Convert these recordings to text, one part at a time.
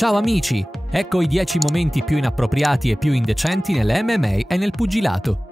Ciao amici! Ecco i 10 momenti più inappropriati e più indecenti nell'MMA e nel pugilato.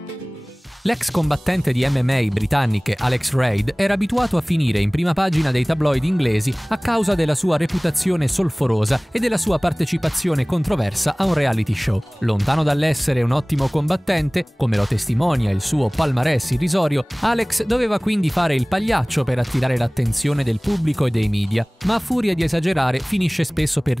L'ex combattente di MMA britanniche Alex Reid era abituato a finire in prima pagina dei tabloid inglesi a causa della sua reputazione solforosa e della sua partecipazione controversa a un reality show. Lontano dall'essere un ottimo combattente, come lo testimonia il suo palmarès irrisorio, Alex doveva quindi fare il pagliaccio per attirare l'attenzione del pubblico e dei media, ma a furia di esagerare finisce spesso per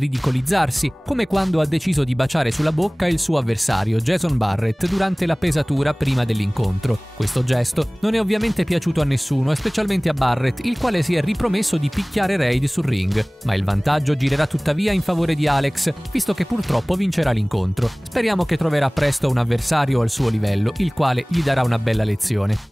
ridicolizzarsi, come quando ha deciso di baciare sulla bocca il suo avversario Jason Barrett durante la pesatura prima dell'incontro incontro. Questo gesto non è ovviamente piaciuto a nessuno e specialmente a Barrett, il quale si è ripromesso di picchiare Raid sul ring, ma il vantaggio girerà tuttavia in favore di Alex, visto che purtroppo vincerà l'incontro. Speriamo che troverà presto un avversario al suo livello, il quale gli darà una bella lezione.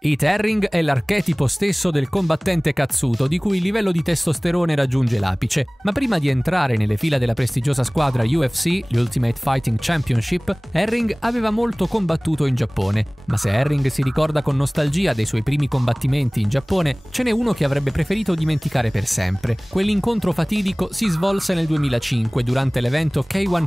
Heath Herring è l'archetipo stesso del combattente cazzuto di cui il livello di testosterone raggiunge l'apice, ma prima di entrare nelle fila della prestigiosa squadra UFC, l'Ultimate Fighting Championship, Herring aveva molto combattuto in Giappone. Ma se Herring si ricorda con nostalgia dei suoi primi combattimenti in Giappone, ce n'è uno che avrebbe preferito dimenticare per sempre. Quell'incontro fatidico si svolse nel 2005 durante l'evento K1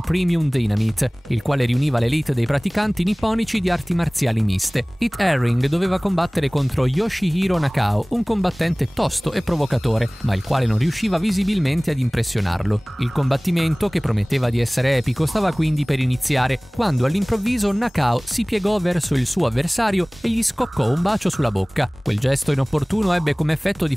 Premium Dynamite, il quale riuniva l'elite dei praticanti nipponici di arti marziali miste. Heath Herring doveva combattere combattere contro Yoshihiro Nakao, un combattente tosto e provocatore, ma il quale non riusciva visibilmente ad impressionarlo. Il combattimento, che prometteva di essere epico, stava quindi per iniziare, quando all'improvviso Nakao si piegò verso il suo avversario e gli scoccò un bacio sulla bocca. Quel gesto inopportuno ebbe come effetto di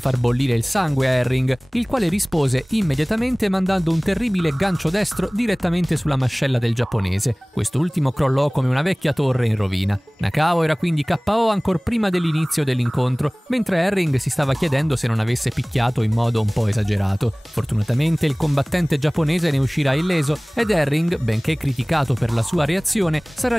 far bollire il sangue a Herring, il quale rispose immediatamente mandando un terribile gancio destro direttamente sulla mascella del giapponese. Quest'ultimo crollò come una vecchia torre in rovina. Nakao era quindi KO ancora prima dell'inizio dell'incontro, mentre Herring si stava chiedendo se non avesse picchiato in modo un po' esagerato. Fortunatamente il combattente giapponese ne uscirà illeso ed Herring, benché criticato per la sua reazione, sarà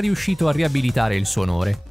riuscito a riabilitare il suo onore.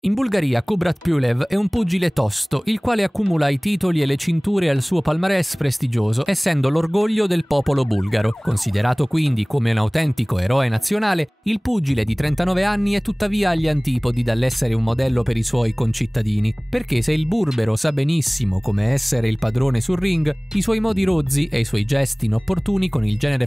In Bulgaria Kubrat Pulev è un pugile tosto, il quale accumula i titoli e le cinture al suo palmarès prestigioso, essendo l'orgoglio del popolo bulgaro. Considerato quindi come un autentico eroe nazionale, il pugile di 39 anni è tuttavia agli antipodi dall'essere un modello per i suoi concittadini, perché se il burbero sa benissimo come essere il padrone sul ring, i suoi modi rozzi e i suoi gesti inopportuni con il genere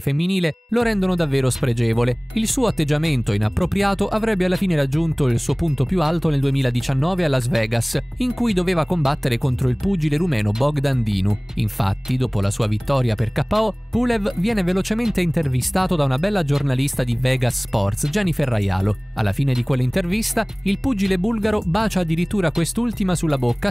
femminile lo rendono davvero spregevole. Il suo atteggiamento inappropriato avrebbe alla fine raggiunto il suo punto più alto nel 2019 a Las Vegas, in cui doveva combattere contro il pugile rumeno Bogdan Dinu. Infatti, dopo la sua vittoria per KO, Pulev viene velocemente intervistato da una bella giornalista di Vegas Sports, Jennifer Raialo. Alla fine di quell'intervista, il pugile bulgaro bacia addirittura quest'ultima sulla bocca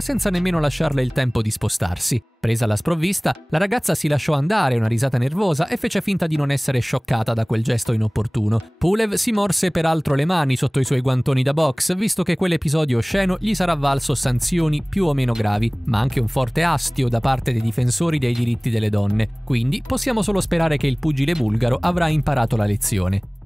senza nemmeno lasciarle il tempo di spostarsi. Presa la sprovvista, la ragazza si lasciò andare una risata nervosa e fece finta di non essere scioccata da quel gesto inopportuno. Pulev si morse peraltro le mani sotto i suoi guantoni da box, visto che quell'episodio osceno gli sarà valso sanzioni più o meno gravi, ma anche un forte astio da parte dei difensori dei diritti delle donne. Quindi possiamo solo sperare che il pugile bulgaro avrà imparato la lezione.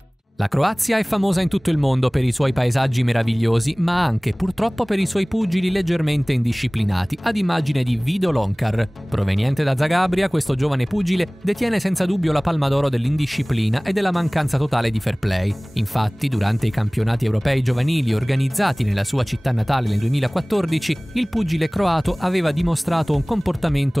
La Croazia è famosa in tutto il mondo per i suoi paesaggi meravigliosi, ma anche purtroppo per i suoi pugili leggermente indisciplinati, ad immagine di Vido Lonkar. Proveniente da Zagabria, questo giovane pugile detiene senza dubbio la palma d'oro dell'indisciplina e della mancanza totale di fair play. Infatti, durante i campionati europei giovanili organizzati nella sua città natale nel 2014, il pugile croato aveva dimostrato un comportamento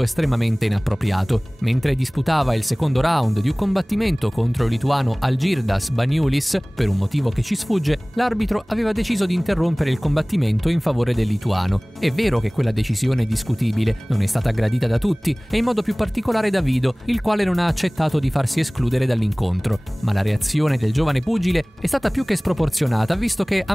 estremamente inappropriato. Mentre disputava il secondo round di un combattimento contro il lituano Algirdas Baniulis, Ulis, per un motivo che ci sfugge, l'arbitro aveva deciso di interrompere il combattimento in favore del lituano. È vero che quella decisione è discutibile, non è stata gradita da tutti, e in modo più particolare da Vido, il quale non ha accettato di farsi escludere dall'incontro. Ma la reazione del giovane pugile è stata più che sproporzionata, visto che ha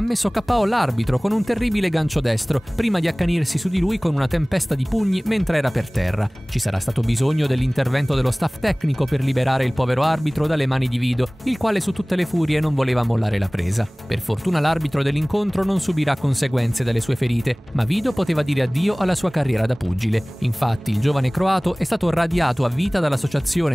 messo KO l'arbitro con un terribile gancio destro, prima di accanirsi su di lui con una tempesta di pugni mentre era per terra. Ci sarà stato bisogno dell'intervento dello staff tecnico per liberare il povero arbitro dalle mani di Vido, il quale su tutte le furie furie non voleva mollare la presa. Per fortuna l'arbitro dell'incontro non subirà conseguenze dalle sue ferite, ma Vido poteva dire addio alla sua carriera da pugile. Infatti il giovane croato è stato radiato a vita dall'Associazione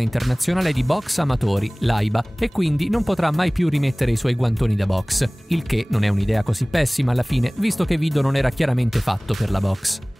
Internazionale di Box Amatori, l'AIBA, e quindi non potrà mai più rimettere i suoi guantoni da box. Il che non è un'idea così pessima alla fine, visto che Vido non era chiaramente fatto per la box.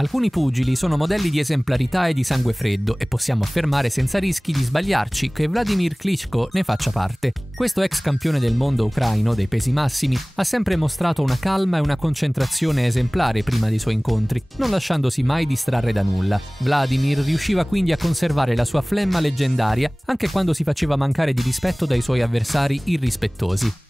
Alcuni pugili sono modelli di esemplarità e di sangue freddo e possiamo affermare senza rischi di sbagliarci che Vladimir Klitschko ne faccia parte. Questo ex campione del mondo ucraino dei pesi massimi ha sempre mostrato una calma e una concentrazione esemplare prima dei suoi incontri, non lasciandosi mai distrarre da nulla. Vladimir riusciva quindi a conservare la sua flemma leggendaria anche quando si faceva mancare di rispetto dai suoi avversari irrispettosi.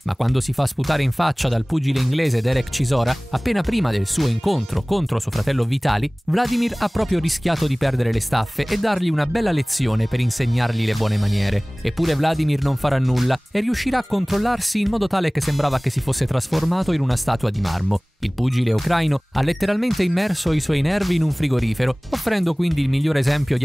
Ma quando si fa sputare in faccia dal pugile inglese Derek Chisora, appena prima del suo incontro contro suo fratello Vitali, Vladimir ha proprio rischiato di perdere le staffe e dargli una bella lezione per insegnargli le buone maniere. Eppure Vladimir non farà nulla e riuscirà a controllarsi in modo tale che sembrava che si fosse trasformato in una statua di marmo. Il pugile ucraino ha letteralmente immerso i suoi nervi in un frigorifero, offrendo quindi il miglior esempio di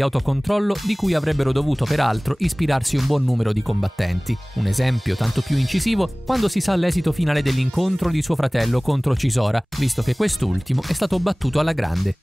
autocontrollo di cui avrebbero dovuto peraltro ispirarsi un buon numero di combattenti. Un esempio tanto più incisivo quando si sa l'esito finale dell'incontro di suo fratello contro Cisora, visto che quest'ultimo è stato battuto alla grande.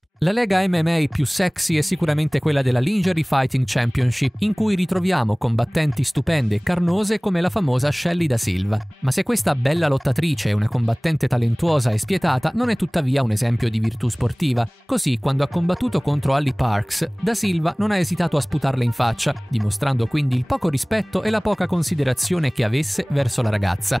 La lega MMA più sexy è sicuramente quella della Lingerie Fighting Championship, in cui ritroviamo combattenti stupende e carnose come la famosa Shelly da Silva. Ma se questa bella lottatrice è una combattente talentuosa e spietata, non è tuttavia un esempio di virtù sportiva. Così, quando ha combattuto contro Ali Parks, da Silva non ha esitato a sputarle in faccia, dimostrando quindi il poco rispetto e la poca considerazione che avesse verso la ragazza.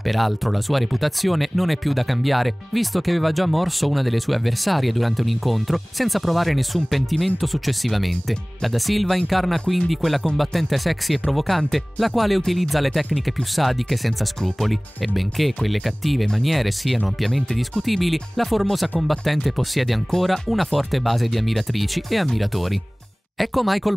Peraltro la sua reputazione non è più da cambiare, visto che aveva già morso una delle sue avversarie durante un incontro senza provare nessun pentimento successivamente. La Da Silva incarna quindi quella combattente sexy e provocante, la quale utilizza le tecniche più sadiche senza scrupoli. E benché quelle cattive maniere siano ampiamente discutibili, la formosa combattente possiede ancora una forte base di ammiratrici e ammiratori. Ecco Michael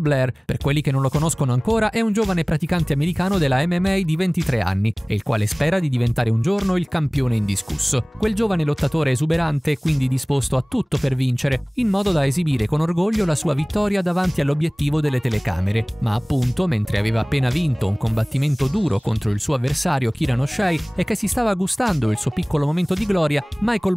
Blair, per quelli che non lo conoscono ancora, è un giovane praticante americano della MMA di 23 anni e il quale spera di diventare un giorno il campione indiscusso. Quel giovane lottatore esuberante, quindi disposto a tutto per vincere, in modo da esibire con orgoglio la sua vittoria davanti all'obiettivo delle telecamere. Ma appunto, mentre aveva appena vinto un combattimento duro contro il suo avversario Kiran O'Shea e che si stava gustando il suo piccolo momento di gloria, Michael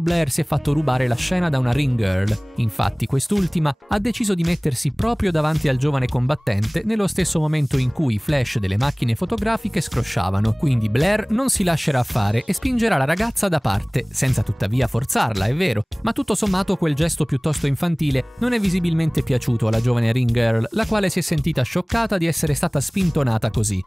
Blair si è fatto rubare la scena da una ring girl. Infatti, quest'ultima ha deciso di mettersi proprio davanti al giovane combattente nello stesso momento in cui i flash delle macchine fotografiche scrosciavano, quindi Blair non si lascerà fare e spingerà la ragazza da parte, senza tuttavia forzarla, è vero, ma tutto sommato quel gesto piuttosto infantile non è visibilmente piaciuto alla giovane ring girl, la quale si è sentita scioccata di essere stata spintonata così.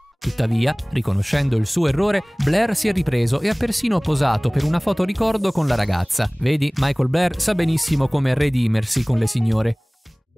Tuttavia, riconoscendo il suo errore, Blair si è ripreso e ha persino posato per una foto ricordo con la ragazza. Vedi, Michael Blair sa benissimo come redimersi con le signore.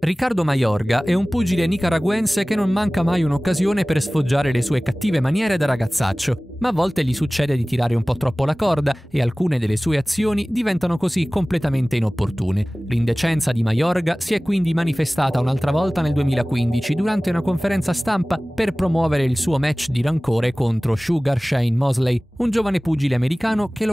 Riccardo Mayorga è un pugile nicaraguense che non manca mai un'occasione per sfoggiare le sue cattive maniere da ragazzaccio, ma a volte gli succede di tirare un po' troppo la corda e alcune delle sue azioni diventano così completamente inopportune. L'indecenza di Mayorga si è quindi manifestata un'altra volta nel 2015 durante una conferenza stampa per promuovere il suo match di rancore contro Sugar Shane Mosley, un giovane pugile americano che lo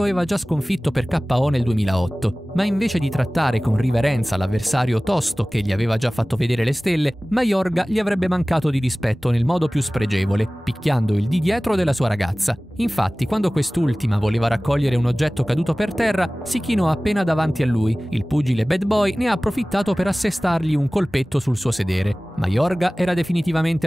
aveva già sconfitto per KO nel 2008. Ma invece di trattare con riverenza l'avversario tosto che gli aveva già fatto vedere le stelle, Mayorga gli avrebbe mancato di rispetto nel modo più spregevole, picchiando il di dietro della sua ragazza. Infatti, quando quest'ultima voleva raccogliere un oggetto caduto per terra, si chinò appena davanti a lui. Il pugile Bad Boy ne ha approfittato per assestargli un colpetto sul suo sedere. Mayorga era definitivamente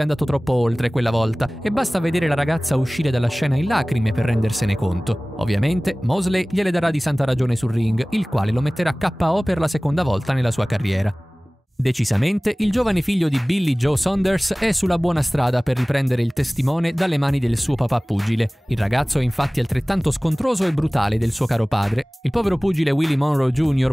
andato troppo oltre quella volta e basta vedere la ragazza uscire dalla scena in lacrime per rendersene conto. Ovviamente, Mosley gliele darà di santa ragione sul ring, il quale lo metterà KO per la seconda volta nella sua carriera. Decisamente, il giovane figlio di Billy Joe Saunders è sulla buona strada per riprendere il testimone dalle mani del suo papà pugile. Il ragazzo è infatti altrettanto scontroso e brutale del suo caro padre. Il povero pugile Willie Monroe Jr.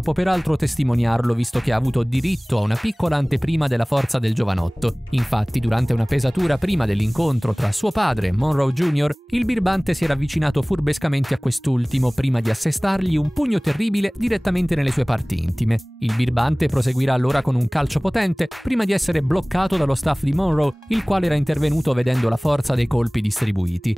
può peraltro testimoniarlo visto che ha avuto diritto a una piccola anteprima della forza del giovanotto. Infatti, durante una pesatura prima dell'incontro tra suo padre e Monroe Jr., il birbante si era avvicinato furbescamente a quest'ultimo prima di assestargli un pugno terribile direttamente nelle sue parti intime. Il birbante proseguirà allora con un calcio potente prima di essere bloccato dallo staff di Monroe, il quale era intervenuto vedendo la forza dei colpi distribuiti.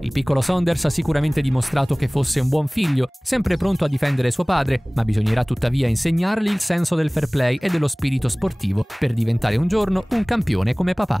Il piccolo Saunders ha sicuramente dimostrato che fosse un buon figlio, sempre pronto a difendere suo padre, ma bisognerà tuttavia insegnargli il senso del fair play e dello spirito sportivo per diventare un giorno un campione come papà.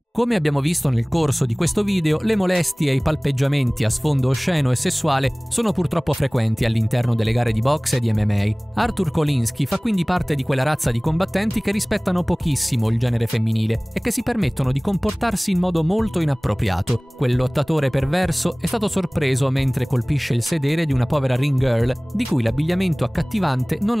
Come abbiamo visto nel corso di questo video, le molestie e i palpeggiamenti a sfondo osceno e sessuale sono purtroppo frequenti all'interno delle gare di boxe e di MMA. Arthur Kolinsky fa quindi parte di quella razza di combattenti che rispettano pochissimo il genere femminile e che si permettono di comportarsi in modo molto inappropriato. Quel lottatore perverso è stato sorpreso mentre colpisce il sedere di una povera ring girl, di cui l'abbigliamento accattivante non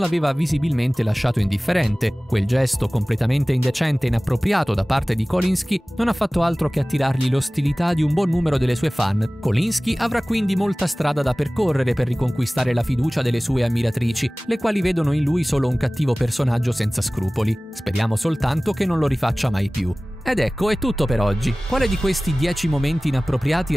l'aveva visibilmente lasciato indifferente. Quel gesto completamente indecente e inappropriato da parte di Kolinsky non ha fatto altro che attirargli l'ostilità di un buon numero delle sue fan. Kolinsky avrà quindi molta strada da percorrere per riconquistare la fiducia delle sue ammiratrici, le quali vedono in lui solo un cattivo personaggio senza scrupoli. Speriamo soltanto che non lo rifaccia mai più. Ed ecco, è tutto per oggi. Quale di questi 10 momenti inappropriati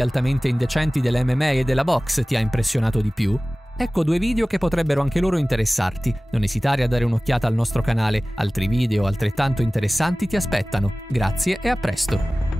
altamente indecenti dell'MMA e della box ti ha impressionato di più? Ecco due video che potrebbero anche loro interessarti. Non esitare a dare un'occhiata al nostro canale, altri video altrettanto interessanti ti aspettano. Grazie e a presto!